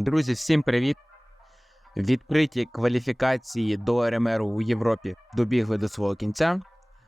Друзі, всім привіт! Відкриті кваліфікації до РМР у Європі добігли до свого кінця.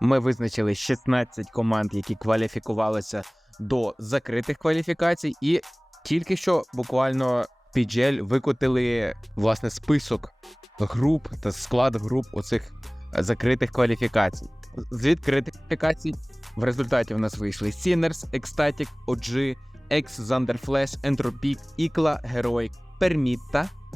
Ми визначили 16 команд, які кваліфікувалися до закритих кваліфікацій, і тільки що буквально PGL викотили власне список груп та склад груп оцих закритих кваліфікацій. З відкритих кваліфікацій в результаті в нас вийшли Sinners, Ecstatic, OG, X, Thunderflash, Entropic, Ікла, Heroic, Permitta,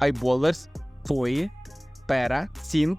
Eyeballers, Фої, Пера, Sync,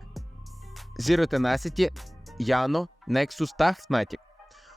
Zero Tenacity, Яно, Nexus та Fnatic.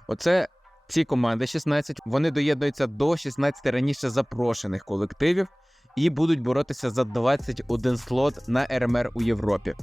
Оце ці команди 16. Вони доєднуються до 16 раніше запрошених колективів і будуть боротися за 21 слот на РМР у Європі.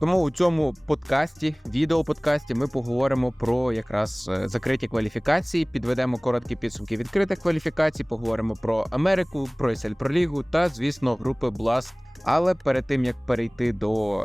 Тому у цьому подкасті, відеоподкасті, ми поговоримо про якраз е, закриті кваліфікації, підведемо короткі підсумки відкритих кваліфікацій, поговоримо про Америку, про ESL Pro Лігу та, звісно, групи Blast. Але перед тим як перейти до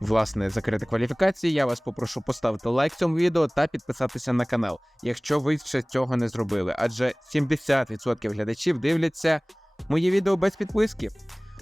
власне закритих кваліфікацій, я вас попрошу поставити лайк цьому відео та підписатися на канал, якщо ви ще цього не зробили. Адже 70% глядачів дивляться мої відео без підписки.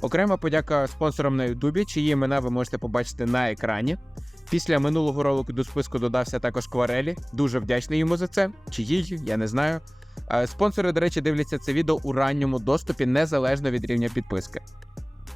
Окрема подяка спонсорам на Ютубі, чиї імена ви можете побачити на екрані. Після минулого ролику до списку додався також Кварелі. Дуже вдячний йому за це. Чи їй, я не знаю. Е, Спонсори, до речі, дивляться це відео у ранньому доступі незалежно від рівня підписки.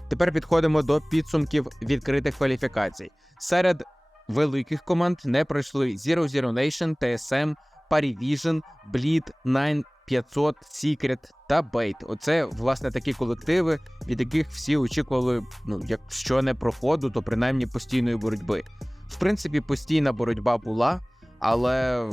Тепер підходимо до підсумків відкритих кваліфікацій. Серед великих команд не пройшли Zero Zero Nation, TSM, Parivision, Bleed, Nine, 500, Secret та Bait. Оце власне такі колективи, від яких всі очікували, ну якщо не проходу, то принаймні постійної боротьби. В принципі, постійна боротьба була, але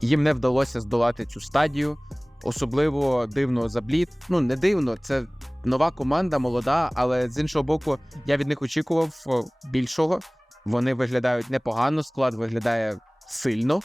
їм не вдалося здолати цю стадію. Особливо дивно за Блід. Ну не дивно, це нова команда, молода, але з іншого боку, я від них очікував більшого. Вони виглядають непогано, склад виглядає сильно,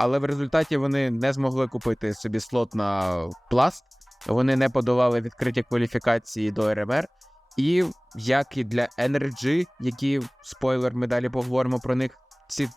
але в результаті вони не змогли купити собі слот на пласт. Вони не подолали відкриті кваліфікації до РМР. І як і для NRG, які спойлер, ми далі поговоримо про них. Ці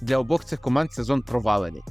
для обох цих команд сезон провалений.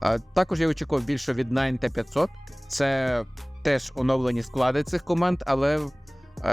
А, також я очікував більше від Nine та 500. Це теж оновлені склади цих команд, але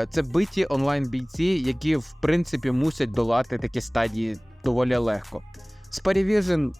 це биті онлайн бійці, які в принципі мусять долати такі стадії доволі легко. З Parivision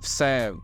все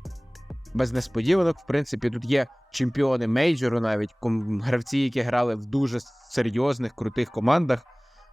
без несподіванок. В принципі, тут є чемпіони мейджору, навіть гравці, які грали в дуже серйозних крутих командах,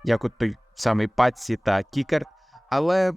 як от той самий Патсі та Кікер. Але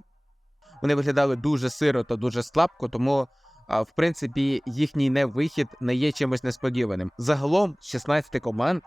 вони виглядали дуже сиро та дуже слабко, тому. В принципі, їхній невихід не є чимось несподіваним. Загалом 16 команд,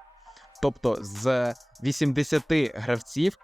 тобто з 80 гравців,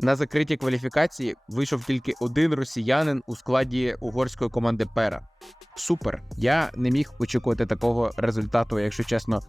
на закритій кваліфікації вийшов тільки один росіянин у складі угорської команди Пера. Супер! Я не міг очікувати такого результату, якщо чесно,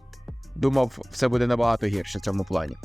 думав, все буде набагато гірше в цьому плані.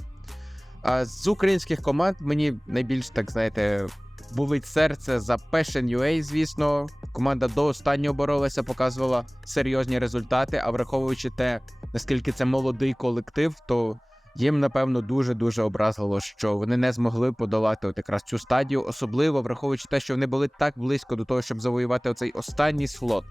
А з українських команд мені найбільш так знаєте. Болить серце за Passion UA, звісно. Команда до останнього боролася, показувала серйозні результати. А враховуючи те, наскільки це молодий колектив, то їм напевно дуже дуже образило, що вони не змогли подолати от якраз цю стадію, особливо враховуючи те, що вони були так близько до того, щоб завоювати оцей останній слот.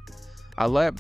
Але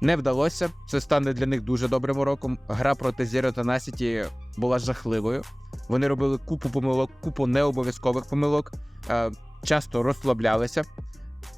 не вдалося. Це стане для них дуже добрим уроком. Гра проти Zero Tenacity була жахливою. Вони робили купу помилок, купу необов'язкових помилок, е, часто розслаблялися.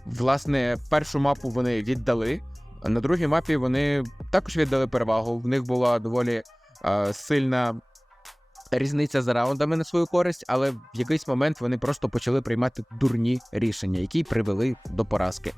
Власне, першу мапу вони віддали. На другій мапі вони також віддали перевагу. В них була доволі сильна різниця за раундами на свою користь, але в якийсь момент вони просто почали приймати дурні рішення, які привели до поразки.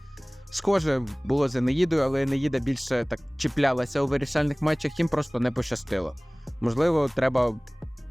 Схоже, було з Енеїдою, але Енеїда більше так чіплялася у вирішальних матчах, їм просто не пощастило. Можливо, треба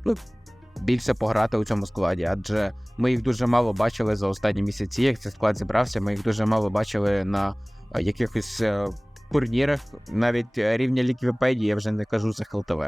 ну, більше пограти у цьому складі, адже ми їх дуже мало бачили за останні місяці, як цей склад зібрався. Ми їх дуже мало бачили на якихось е, турнірах, навіть е, рівня Ліквіпедії, я вже не кажу за ХЛТВ.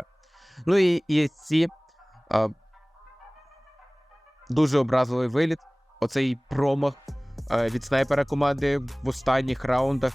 Ну і, ці е, дуже образливий виліт. Оцей промах е, від снайпера команди в останніх раундах.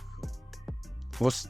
В ос...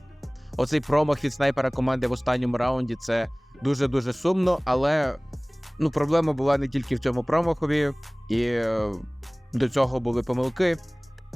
Оцей промах від снайпера команди в останньому раунді це дуже-дуже сумно, але ну, проблема була не тільки в цьому промахові, і е, до цього були помилки.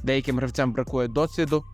Деяким гравцям бракує досвіду.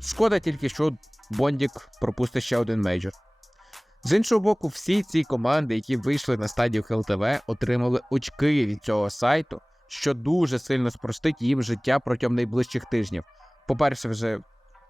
Шкода тільки, що Бондік пропустить ще один мейджор. З іншого боку, всі ці команди, які вийшли на стадію ХЛТВ, отримали очки від цього сайту, що дуже сильно спростить їм життя протягом найближчих тижнів. По-перше, вже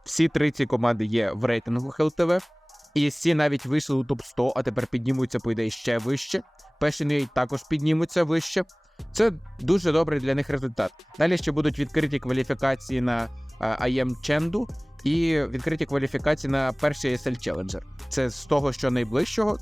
всі три ці команди є в рейтингу ХЛТВ. ESC навіть вийшли у топ 100, а тепер піднімуться, по ідеї, ще вище. UA також піднімуться вище. Це дуже добрий для них результат. Далі ще будуть відкриті кваліфікації на а, IM Chengdu і відкриті кваліфікації на перший ESL Challenger. Це з того, що найближчого.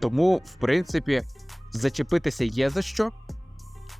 Тому, в принципі, зачепитися є за що.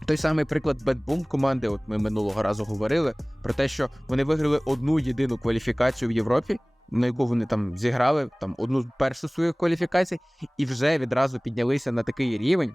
Той самий приклад Boom команди, от ми минулого разу говорили про те, що вони виграли одну єдину кваліфікацію в Європі, на яку вони там зіграли там одну з першу своїх кваліфікацій, і вже відразу піднялися на такий рівень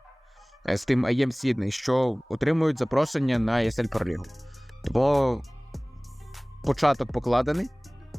е, з тим IM Sydney, що отримують запрошення на ESL Pro League. Тому початок покладений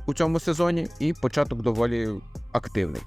у цьому сезоні, і початок доволі активний.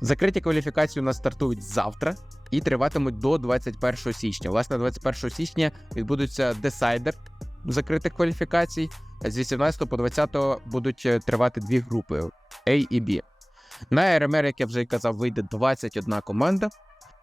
Закриті кваліфікації у нас стартують завтра і триватимуть до 21 січня. Власне, 21 січня відбудуться десайдер закритих кваліфікацій. З 18 по 20 будуть е, тривати дві групи A і B. На РМР, як я вже казав, вийде 21 команда.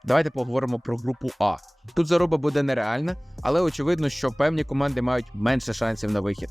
Давайте поговоримо про групу А. Тут заруба буде нереальна, але очевидно, що певні команди мають менше шансів на вихід.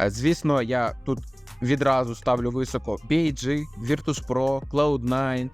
Е, Звісно, я тут відразу ставлю високо BG, Virtus.pro, Cloud9,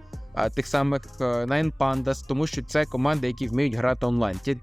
тих самих е, Nine Pandas, тому що це команди, які вміють грати онлайн. Ті,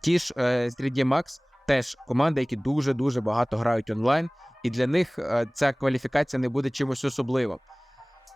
ті ж е, 3D Max теж команди, які дуже-дуже багато грають онлайн, і для них е, ця кваліфікація не буде чимось особливим.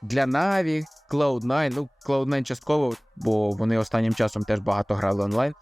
Для Na'Vi, Cloud9, ну Cloud9 частково, бо вони останнім часом теж багато грали онлайн.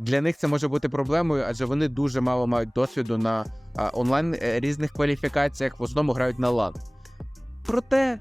Для них це може бути проблемою, адже вони дуже мало мають досвіду на онлайн е, різних кваліфікаціях, в основному грають на LAN. Проте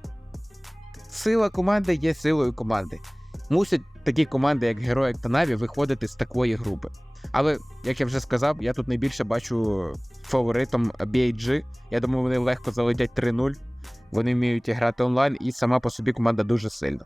сила команди є силою команди. Мусять такі команди, як Героїк та Наві, виходити з такої групи. Але, як я вже сказав, я тут найбільше бачу фаворитом BAG. Я думаю, вони легко залетять 3-0. Вони вміють грати онлайн, і сама по собі команда дуже сильна.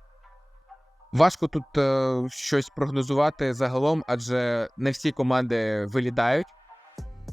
Важко тут е, щось прогнозувати загалом, адже не всі команди вилітають.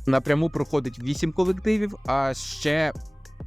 Напряму проходить 8 колективів, а ще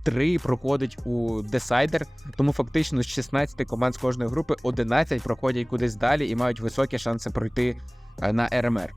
3 проходить у десайдер. Тому фактично з 16 команд з кожної групи 11 проходять кудись далі і мають високі шанси пройти е, на РМР.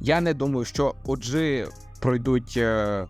Я не думаю, що OG пройдуть, е,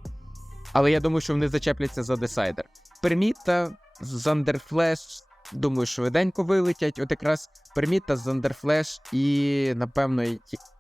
але я думаю, що вони зачепляться за десайдер. Перміта, Зандерфлеш, думаю, швиденько вилетять. От якраз Перміта, Зандерфлеш і, напевно,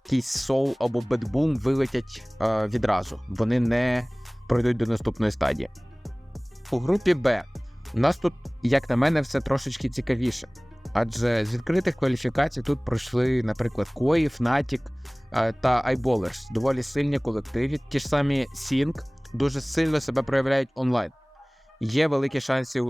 якийсь Соул або Бедбум вилетять е, відразу. Вони не пройдуть до наступної стадії. У групі Б у нас тут, як на мене, все трошечки цікавіше. Адже з відкритих кваліфікацій тут пройшли, наприклад, Кої, Fnatic е, та iBallers. Доволі сильні колективи. Ті ж самі Sync дуже сильно себе проявляють онлайн. Є великі шанси,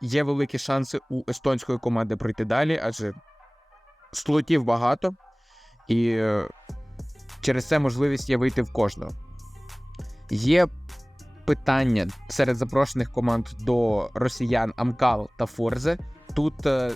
є великі шанси у естонської команди пройти далі, адже слотів багато, і е, через це можливість є вийти в кожного. Є питання серед запрошених команд до росіян Амкал та Форзе. Тут е,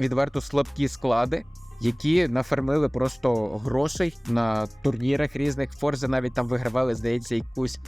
відверто слабкі склади, які нафермили просто грошей на турнірах різних. Форзе навіть там вигравали, здається, якусь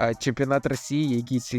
е, чемпіонат Росії, якийсь,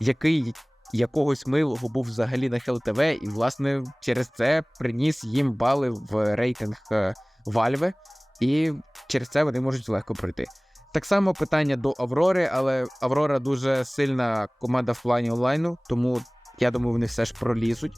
який якогось милого був взагалі на ХЛТВ, і, власне, через це приніс їм бали в рейтинг е, Valve, і через це вони можуть легко пройти. Так само питання до Аврори, але Аврора дуже сильна команда в плані онлайну, тому я думаю, вони все ж пролізуть.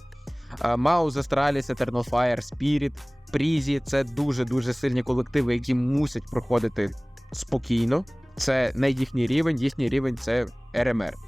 Маус, Астраліс, Eternal Fire, Spirit, Прізі це дуже-дуже сильні колективи, які мусять проходити спокійно. Це не їхній рівень, їхній рівень це РМР.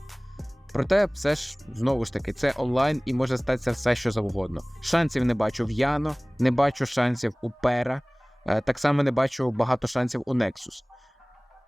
Проте, все ж знову ж таки, це онлайн і може статися все, що завгодно. Шансів не бачу в Яно, не бачу шансів у Пера, е, так само не бачу багато шансів у Nexus.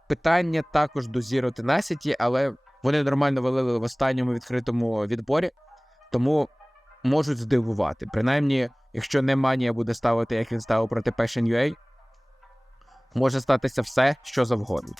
Питання також до Zero Tenacity, але вони нормально валили в останньому відкритому відборі, тому можуть здивувати. Принаймні, якщо не Манія буде ставити, як він ставив проти Passion UA, може статися все, що завгодно.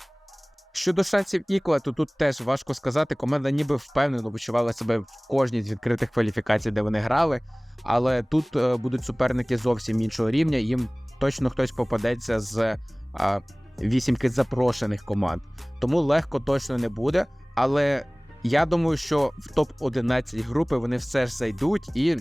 Щодо шансів Ікла, то тут теж важко сказати. Команда ніби впевнено почувала себе в кожній з відкритих кваліфікацій, де вони грали. Але тут е, будуть суперники зовсім іншого рівня. Їм точно хтось попадеться з а, вісімки запрошених команд. Тому легко точно не буде. Але я думаю, що в топ-11 групи вони все ж зайдуть і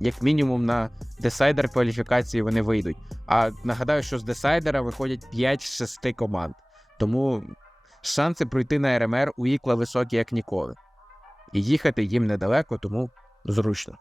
як мінімум на десайдер кваліфікації вони вийдуть. А нагадаю, що з десайдера виходять 5 з 6 команд. Тому шанси пройти на РМР у Ікла високі, як ніколи. І їхати їм недалеко, тому зручно.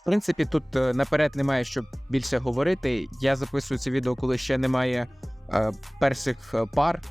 В принципі, тут е, наперед немає що більше говорити. Я записую це відео, коли ще немає е, перших е, пар,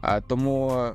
а, тому е,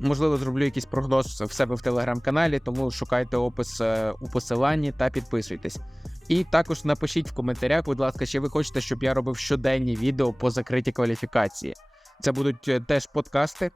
можливо зроблю якийсь прогноз в себе в телеграм-каналі, тому шукайте опис е, у посиланні та підписуйтесь. І також напишіть в коментарях, будь ласка, чи ви хочете, щоб я робив щоденні відео по закритій кваліфікації. Це будуть е, теж подкасти,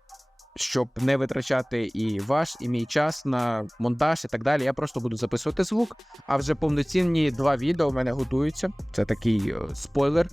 щоб не витрачати і ваш, і мій час на монтаж і так далі. Я просто буду записувати звук. А вже повноцінні два відео в мене готуються. Це такий е, спойлер.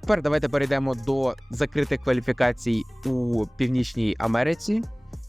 Тепер давайте перейдемо до закритих кваліфікацій у Північній Америці,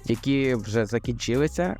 які вже закінчилися.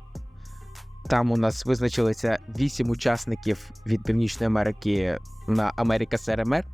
Там у нас визначилися 8 учасників від Північної Америки на Америка СРМР.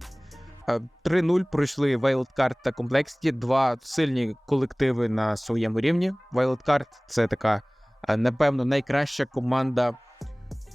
Е, 3-0 пройшли Wildcard та Complexity, два сильні колективи на своєму рівні. Wildcard — це така, е, напевно, найкраща команда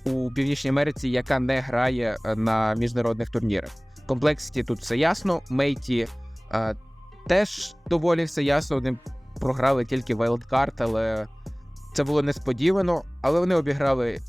у Північній Америці, яка не грає е, на міжнародних турнірах. Complexity тут все ясно. Мейті е, теж доволі все ясно. Вони програли тільки Wildcard, але це було несподівано. Але вони обіграли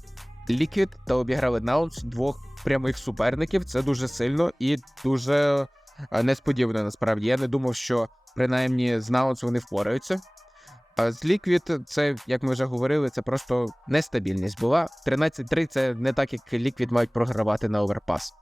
Liquid та обіграли Nouns, двох прямих суперників. Це дуже сильно і дуже е, несподівано. Насправді я не думав, що принаймні з Nouns вони впораються. А з Liquid це, як ми вже говорили, це просто нестабільність була. 13-3 це не так, як Liquid мають програвати на оверпас.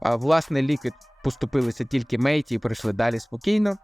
А, власне, Liquid поступилися тільки Мейті і пройшли далі спокійно.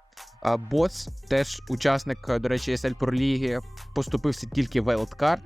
А Боц, теж учасник, е, до речі, SL Pro Ліги, поступився тільки Wildcard.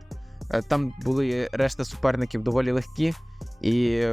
Е, Там були решта суперників доволі легкі і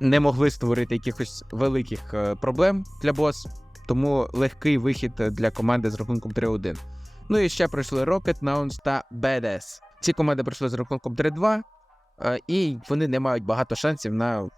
не могли створити якихось великих е, проблем для Боц, тому легкий вихід для команди з рахунком 3-1. Ну і ще пройшли Rocket, Nouns та BDS. Ці команди пройшли з рахунком 3-2, е, і вони не мають багато шансів на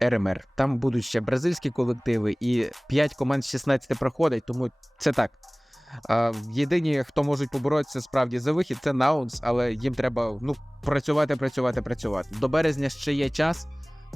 РМР. Там будуть ще бразильські колективи, і 5 команд з 16 проходять, тому це так. Єдині, хто можуть поборотися справді за вихід, це Наунс, але їм треба ну, працювати, працювати, працювати. До березня ще є час,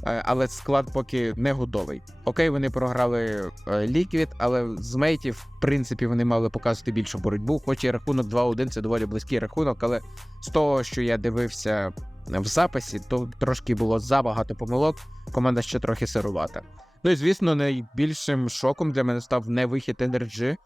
е, але склад поки не готовий. Окей, вони програли е, Ліквід, але з мейтів, в принципі, вони мали показувати більшу боротьбу. Хоч і рахунок 2-1 це доволі близький рахунок, але з того, що я дивився в записі, то трошки було забагато помилок. Команда ще трохи сирувата. Ну і звісно, найбільшим шоком для мене став не вихід NRG. Е,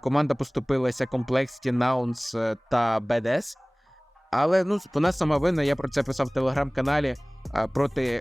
Команда поступилася Complexity, Nouns е, та BDS. Але ну, вона сама винна, я про це писав в телеграм-каналі. Е, Проти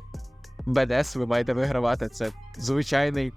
BDS ви маєте вигравати. Це звичайний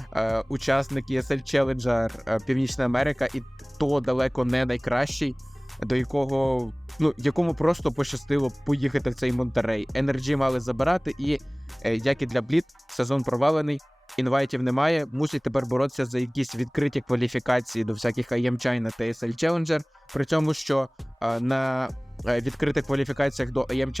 е, учасник ESL Challenger е, Північна Америка, і то далеко не найкращий, до якого, ну, якому просто пощастило поїхати в цей Монтерей. Energy мали забирати, і е, як і для Бліт, сезон провалений. Інвайтів немає, мусить тепер боротися за якісь відкриті кваліфікації до всяких IM China та SL Challenger. При цьому, що е, на е, відкритих кваліфікаціях до IM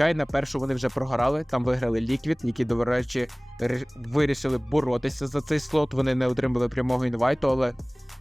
China першу вони вже програли. Там виграли Liquid, які, до речі, вирішили боротися за цей слот. Вони не отримали прямого інвайту, але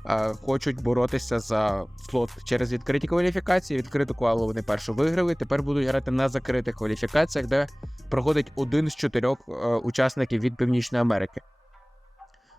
е, хочуть боротися за слот через відкриті кваліфікації. Відкриту квалу вони першу виграли. Тепер будуть грати на закритих кваліфікаціях, де проходить один з чотирьох учасників від Північної Америки.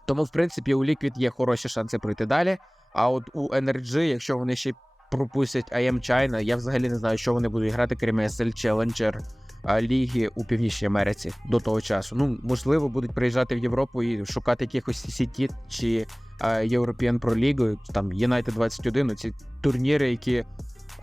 Тому, в принципі, у Liquid є хороші шанси пройти далі. А от у NRG, якщо вони ще пропустять IM China, я взагалі не знаю, що вони будуть грати, крім SL Challenger ліги у Північній Америці до того часу. Ну, можливо, будуть приїжджати в Європу і шукати якихось CCT чи European Pro League, там United 21, ці турніри, які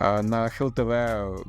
на Hill TV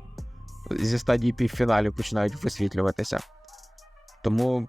зі стадії півфіналів починають висвітлюватися. Тому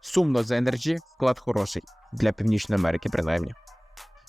сумно за Energy, вклад хороший для Північної Америки, принаймні.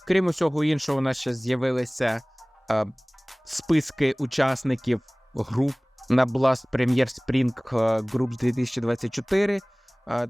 Крім усього іншого, у нас ще з'явилися е, списки учасників груп на Blast Premier Spring е, Groups 2024. Е,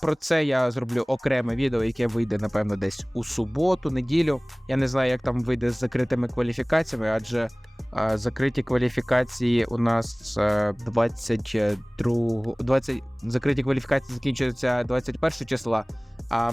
про це я зроблю окреме відео, яке вийде, напевно, десь у суботу, неділю. Я не знаю, як там вийде з закритими кваліфікаціями, адже е, закриті кваліфікації у нас е, 22 20, закриті кваліфікації закінчуються 21 числа, а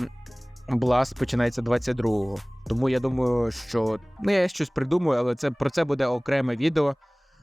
Blast починається 22-го. Тому я думаю, що ну я щось придумаю, але це про це буде окреме відео,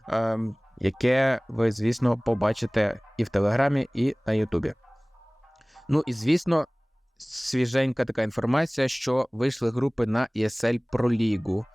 ем, яке ви, звісно, побачите і в Телеграмі, і на Ютубі. Ну і звісно, свіженька така інформація, що вийшли групи на ESL Pro Лігу.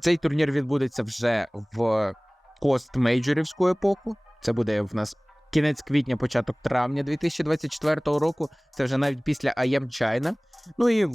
Цей турнір відбудеться вже в постмейджорівську епоху. Це буде в нас кінець квітня, початок травня 2024 року. Це вже навіть після IM China. Ну і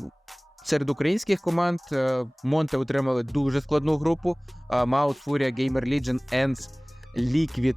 серед українських команд е, Монте отримали дуже складну групу. Маус, Фурія, Gamer Legion, Ends, Liquid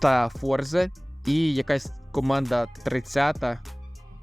та Forze. І якась команда 30-та,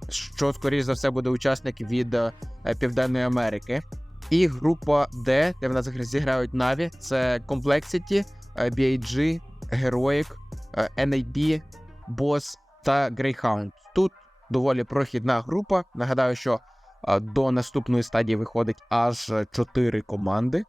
що, скоріш за все, буде учасник від е, Південної Америки. І група D, де в нас зіграють Na'Vi, це Complexity, е, BIG, Heroic, NAB, Boss та Greyhound. Тут доволі прохідна група. Нагадаю, що е, до наступної стадії виходить аж 4 команди.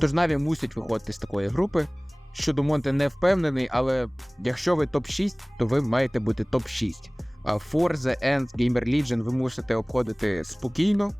Тож Na'Vi мусять виходити з такої групи. Щодо Монте не впевнений, але якщо ви топ-6, то ви маєте бути топ-6. А Forza, Ends, Gamer Legion ви мусите обходити спокійно.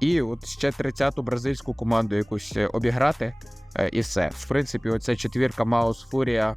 І от ще 30-ту бразильську команду якусь е, обіграти, е, і все. В принципі, оця четвірка Маус, Фурія,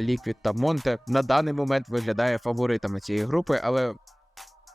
Ліквід та Монте на даний момент виглядає фаворитами цієї групи, але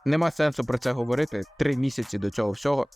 нема сенсу про це говорити. Три місяці до цього всього.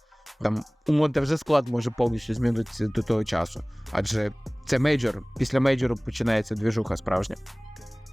Там у Монте вже склад може повністю змінитися до того часу. Адже це мейджор. Після мейджору починається двіжуха справжня.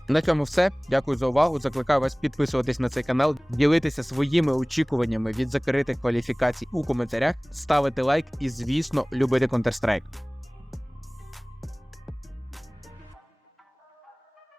На цьому все. Дякую за увагу. Закликаю вас підписуватись на цей канал, ділитися своїми очікуваннями від закритих кваліфікацій у коментарях, ставити лайк і, звісно, любити Counter-Strike.